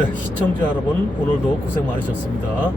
네, 시청자 여러분 오늘도 고생 많으셨습니다.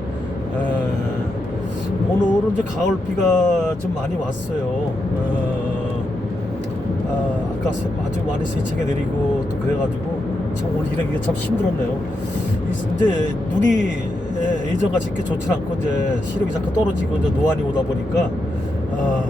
에, 오늘은 이제 가을 비가 좀 많이 왔어요. 어, 아, 아까 세- 아주 많이 세차게 내리고 또 그래가지고 참 오늘 일하기가 참 힘들었네요. 이- 이제 눈이 예, 예전같이 이렇게 좋지 않고 이제 시력이 자꾸 떨어지고 이제 노안이 오다 보니까 아,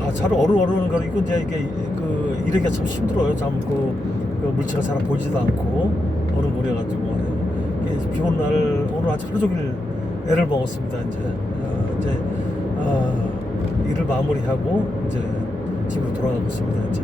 아, 잘 어르어르는 거리고 이제 이게 그 일하기가 참 힘들어요. 참그 그 물체가 잘 보이지도 않고 어른거려가지고 비 오는 날 오늘 아주 하루 종일 애를 먹었습니다. 이제 어, 이제 어, 일을 마무리하고 이제 집으로 돌아가고 있습니다. 이제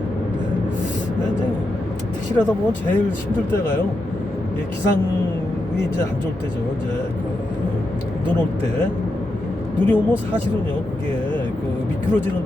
네. 이제 택시라다 보면 제일 힘들 때가요. 이 기상이 이제 안 좋을 때죠. 이제 그, 눈올 때. 눈이 오면 사실은요, 그게 그 미끄러지는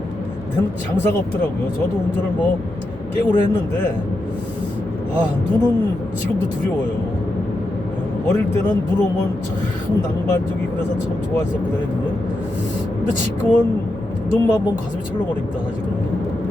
데는 장사가 없더라고요. 저도 운전을 뭐 깨우려 했는데, 아, 눈은 지금도 두려워요. 어릴 때는 눈 오면 참 낭만적이고 그래서 참 좋아했었거든요, 눈은. 근데 지금은 눈만 보면 가슴이 철렁거립니다, 사실은.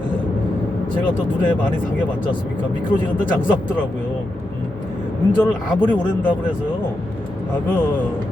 네. 제가 또 눈에 많이 당해봤지 않습니까? 미끄러지는데 장사 없더라고요. 음. 운전을 아무리 오래 한다고 그래서요, 아, 그,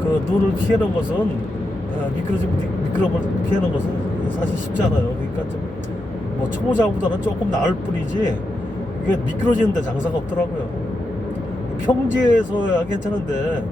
그 눈을 피하는 것은 아, 미끄러지 미끄럼을 피하는 것은 사실 쉽지 않아요. 그러니까 좀 뭐 초보자보다는 조금 나을 뿐이지 이게 미끄러지는데 장사가 없더라고요. 평지에서야 괜찮은데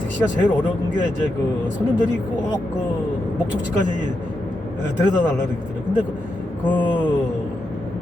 택시가 제일 어려운 게 이제 그 손님들이 꼭 그 목적지까지 에, 데려다 달라 그러거든요. 근데 그, 그,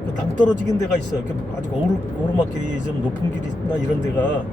그 낭떨어지긴 데가 있어요. 이렇게 아주 오르, 오르막길이 좀 높은 길이나 이런 데가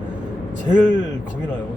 제일 겁이 나요.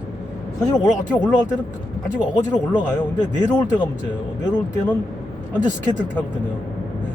사실 올라, 어떻게 올라갈 때는 아직 어거지로 올라가요. 근데 내려올 때가 문제예요. 내려올 때는 완전 스케이트를 타거든요. 네.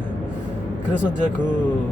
그래서 이제 그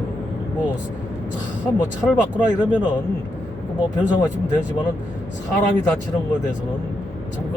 뭐참뭐 차를 바꾸나 이러면은 뭐 변상 하시면 되지만은 사람이 다치는 거에 대해서는 참,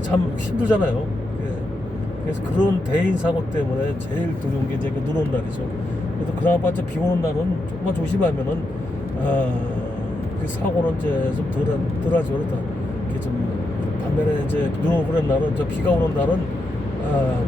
참 힘들잖아요. 예. 그래서 그런 대인 사고 때문에 제일 두려운 게 이제 그눈 오는 날이죠. 그래도 그나마 이제 비 오는 날은 조금만 조심하면은 아, 그 사고는 이제 좀 덜, 덜하죠. 그러다 이렇게 좀 반면에 이제 눈 그런 날은 저 비가 오는 날은 아,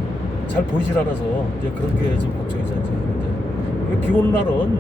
잘 보이질 않아서 이제 그런 게 좀 걱정이죠. 이제. 이제 비 오는 날은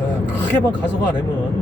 아, 크게만 가속 안 하면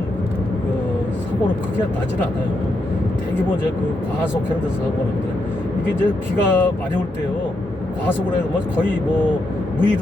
그 사고는 크게 나질 않아요. 대규모 이제 그 과속하는 데서 사고가 나는데 이게 이제 비가 많이 올 때요 과속을 해면 거의 뭐 위,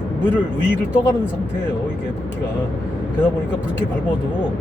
위를 떠가는 상태예요. 이게 바퀴가 그러다 보니까 브레이크 밟아도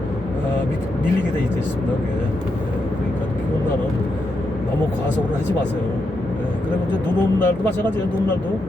아, 미, 밀리게 돼 있습니다. 그게 예, 그러니까 비 오는 날은 너무 과속을 하지 마세요. 예, 그리고 이제 눈 오는 날도 마찬가지예요. 눈 오는 날도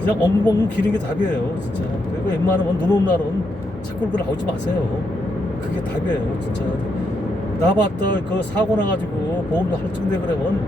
그냥 엉벙 기는 게 답이에요, 진짜. 그리고 웬만하면 눈 오는 날은 차 끌고 나오지 마세요. 그게 답이에요, 진짜. 나 봤다 그 사고 나가지고 보험도 할증돼 그러면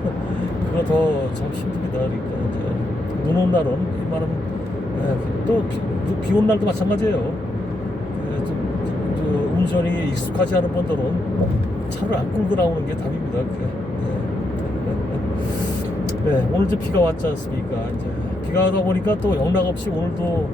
그거 더 참 힘듭니다. 그러니까 이제 눈 오는 날은 웬만하면 또비 오는 날도 마찬가지예요. 예, 운전이 익숙하지 않은 분들은 차를 안 끌고 나오는 게 답입니다. 그게. 예. 네, 오늘 도 비가 왔지 않습니까? 이제 비가 오다 보니까 또 영락 없이 오늘도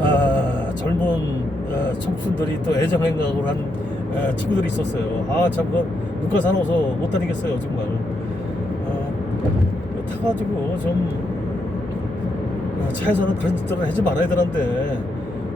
아, 젊은 아, 청춘들이 또 애정 행각을 한 아, 친구들이 있었어요. 아, 참, 그, 눈가 사놓아서 못 다니겠어요, 정말. 아, 타가지고 좀, 아, 차에서는 그런 짓들을 하지 말아야 되는데,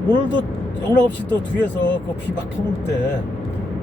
오늘도 영락 없이 또 뒤에서 그 비 막 퍼물 때,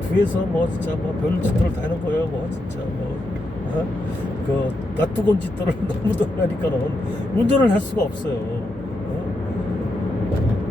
뒤에서 뭐 진짜 뭐 별 짓들을 다 하는 거예요, 뭐 진짜 뭐. 어? 그 놔두건 짓들을 너무들 하니까는 운전을 할 수가 없어요. 어?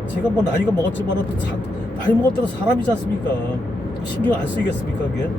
제가 뭐 나이가 먹었지만은 사, 나이 먹었다고 사람이지 않습니까? 신경 안 쓰이겠습니까, 그게?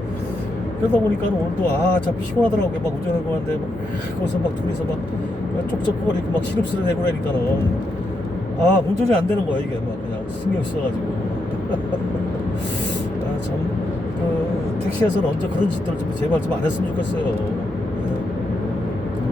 그러다 보니까 오늘도 아, 참 피곤하더라고요. 막 운전하고 하는데 막 거기서 막 둘이서 막 쪽쪽거리고 막 시름시름 내고 그러니까는 아, 운전이 안 되는 거야, 이게 막 그냥 신경 쓰여가지고. 아, 참, 그, 택시에서는 언제 그런 짓들을 좀 제발 좀 안 했으면 좋겠어요. 예.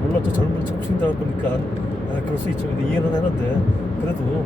물론 또 젊은 청춘이다 보니까 아, 그럴 수 있죠. 이해는 하는데 그래도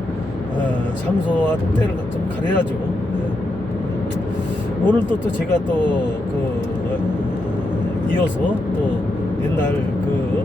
아, 장소와 때를 좀 가려야죠. 예. 오늘도 또 제가 또그 이어서 또 옛날 그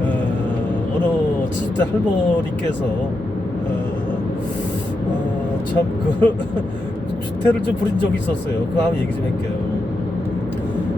어, 어느 70대 할머니께서 어, 어, 참그 주태를 좀 부린 적이 있었어요. 그거 한번 얘기 좀 할게요.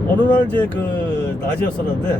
어느 날 이제 그 낮이었었는데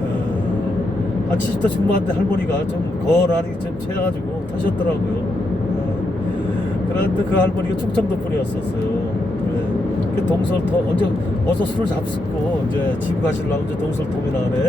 어, 한 70대 중반대 할머니가 좀 거란이 좀 채가지고 타셨더라고요. 어, 그런데 그 할머니가 충청도 분이었었어요. 네. 그 동설터 언제 어서 술을 잡수고 이제 집 가시려고 이제 동설터미널에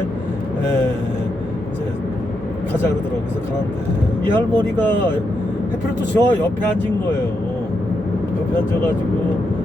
에, 이제 가자 그러더라고 그래서 가는데 이 할머니가 해필 또저 옆에 앉은 거예요. 앉아가지고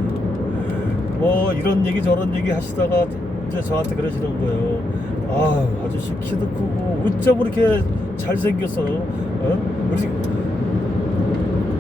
뭐 이런 얘기 저런 얘기 하시다가 이제 저한테 그러시는 거예요. 아 아저씨 키도 크고 어쩜 이렇게 잘생겼어? 어? 그러시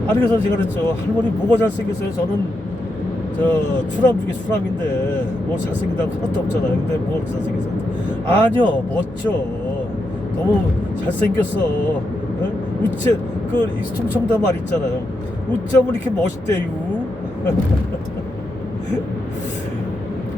아니 그래서 제가 그랬죠. 할머니 뭐가 잘생겼어요? 저는 저 추람 중에 추람인데 뭐 잘생긴다고 하나도 없잖아요. 근데 뭐 잘생겼어요? 아니요 멋져. 너무 잘생겼어. 어? 우째 그 충청도 말 있잖아요. 어쩜 이렇게 멋있대요?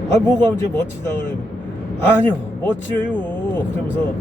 아 뭐가 이제 멋지다 그래. 아니요 멋져요. 그러면서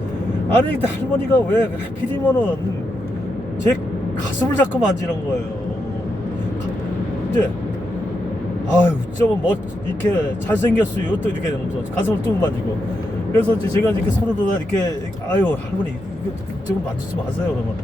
아니 할머니가 왜 하필이면은 제 가슴을 자꾸 만지는 거예요. 이제 아유 저거 멋 이렇게 잘생겼어요. 또 이렇게 되면서 가슴을 뚝 만지고. 그래서 이제 제가 이렇게 손으로 이렇게 아유 할머니 이거 저거 만지지 마세요. 그러면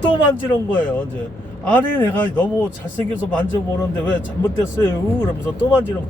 또 만지는 거예요 이제 아니 내가 너무 잘생겨서 만져보는데 왜 잘못됐어요 그러면서 또 만지는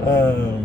아,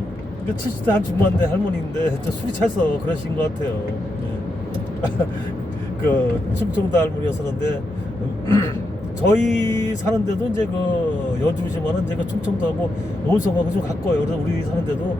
그 70대 한 중반대 할머니인데 저 술이 차서 그러신 것 같아요 네. 그 충청도 할머니였었는데 저희 사는데도 이제 그 여주지만은 이제 그 충청도하고 온성하고 좀 가까워요 그래서 우리 사는데도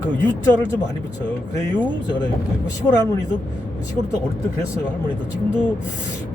그 U자를 좀 많이 붙여요. 그래요? 저래요. 그 시골 할머니도 시골도 어릴 때 그랬어요. 할머니도 지금도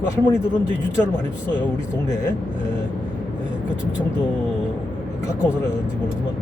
그 할머니들은 이제 U자를 많이 써요. 우리 동네에. 예, 예, 그 충청도 가까워서 그런지 모르지만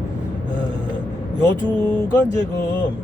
어, 여주가 이제 그,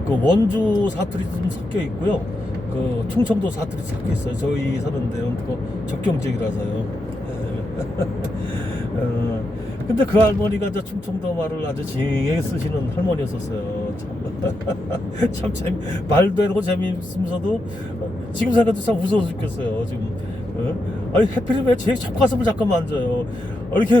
그 원주 사투리 좀 섞여 있고요. 그 충청도 사투리 섞여 있어요. 저희 사는 데는 그 적경 지역이라서요. 예. 어, 근데 그 할머니가 저 충청도 말을 아주 징하게 쓰시는 할머니였었어요. 참, 참 재미, 말도 해놓고 재미있으면서도 어, 지금 생각해도 참 무서워 죽겠어요. 지금. 어? 아니, 해필이면 왜제 젖가슴을 잠깐 만져요. 어, 이렇게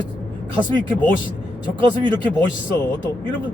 가슴이 이렇게 멋있, 젖가슴이 이렇게 멋있어. 또 이러면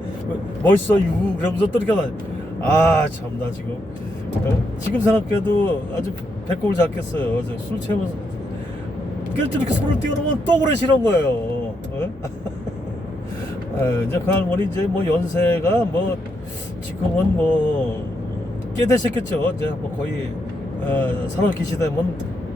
멋있어요. 그러면서 또 이렇게 나- 아, 참나 지금. 어? 지금 생각해도 아주 배꼽을 잡겠어요. 저술 취하면서 그때 이렇게 손을 띄우면 또 그러시는 거예요. 어? 아, 이제 그 할머니 이제 뭐 연세가 뭐 지금은 뭐 꽤 되셨겠죠. 이제 뭐 거의 어, 살아 계시다면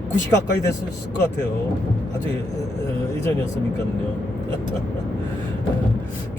90 가까이 됐을 것 같아요. 아주 예전이었으니까요.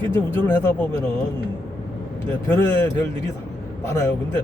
그 이제 운전을 하다 보면은 네, 별의 별 일이 다 많아요. 근데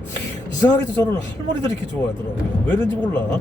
이상하게도 저는 할머니들이 이렇게 좋아하더라고요. 왜 그런지 몰라.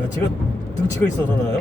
예, 제가 등치가 있어서나요?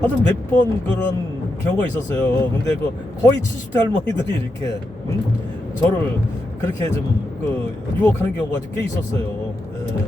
하여튼 몇 번 그런 경우가 있었어요. 근데 그 거의 70대 할머니들이 이렇게 응? 저를 그렇게 좀 그 유혹하는 경우가 꽤 있었어요. 예.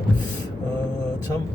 어, 참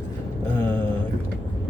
어,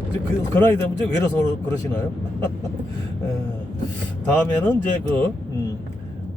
이제 그, 그 나이 되면 이제 그러- 그러시나요? 예. 다음에는 이제 그 음,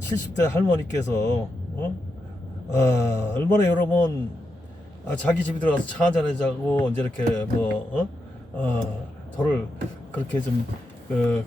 70대 할머니께서 어? 아, 얼마나 여러분 아, 자기 집에 들어가서 차 한잔 하자고 이제 이렇게 뭐 어? 어, 저를 그렇게 좀 그,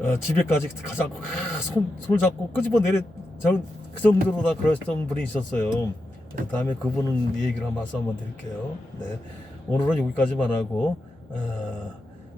어, 집에까지 가자고 아, 손, 손을 잡고 끄집어 내려 저는 그 정도로 다 그랬던 분이 있었어요. 네, 다음에 그분은 이 얘기를 한 말씀 한번 드릴게요. 네, 오늘은 여기까지만 하고 어,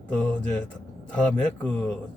또 이제 다- 다음에 그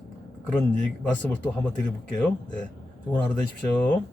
그런 얘기, 말씀을 또 한번 드려볼게요. 네, 좋은 하루 되십시오.